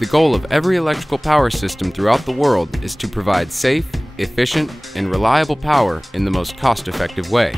The goal of every electrical power system throughout the world is to provide safe, efficient, and reliable power in the most cost-effective way.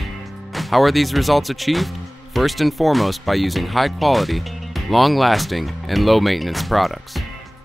How are these results achieved? First and foremost by using high quality, long lasting, and low maintenance products.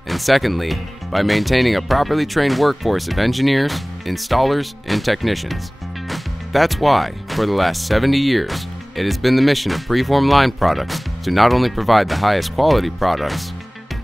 And secondly, by maintaining a properly trained workforce of engineers, installers, and technicians. That's why, for the last 70 years, it has been the mission of Preformed Line Products to not only provide the highest quality products,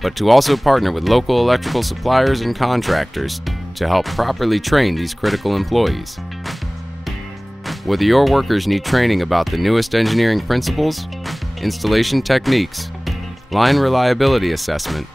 but to also partner with local electrical suppliers and contractors to help properly train these critical employees. Whether your workers need training about the newest engineering principles, installation techniques, line reliability assessment,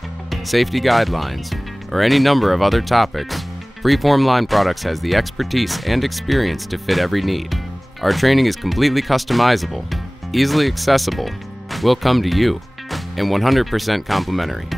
safety guidelines, or any number of other topics, Preformed Line Products has the expertise and experience to fit every need. Our training is completely customizable, easily accessible, will come to you, and 100% complimentary.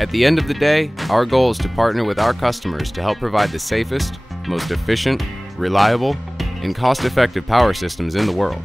At the end of the day, our goal is to partner with our customers to help provide the safest, most efficient, reliable, and cost-effective power systems in the world.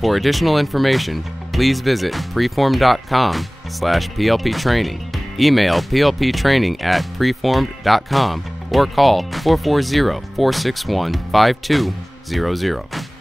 For additional information, please visit preformed.com slash plptraining, email plptraining at preformed.com, or call 440-461-5200.